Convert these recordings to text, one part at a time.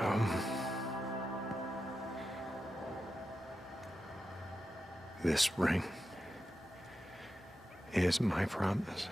Um. This ring is my promise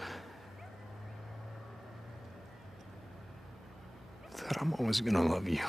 that I'm always gonna love you.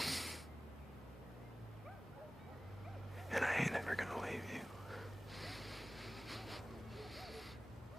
And I ain't ever gonna leave you.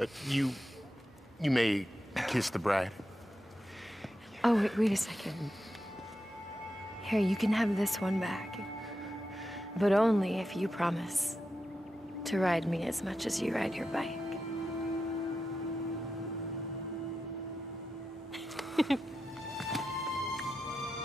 Uh, you, you may kiss the bride. Oh, wait, wait a second. Here, you can have this one back. But only if you promise to ride me as much as you ride your bike.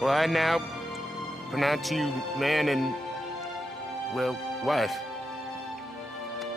Well, I now pronounce you man and, well, wife.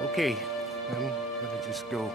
Okay, um, I'm gonna just go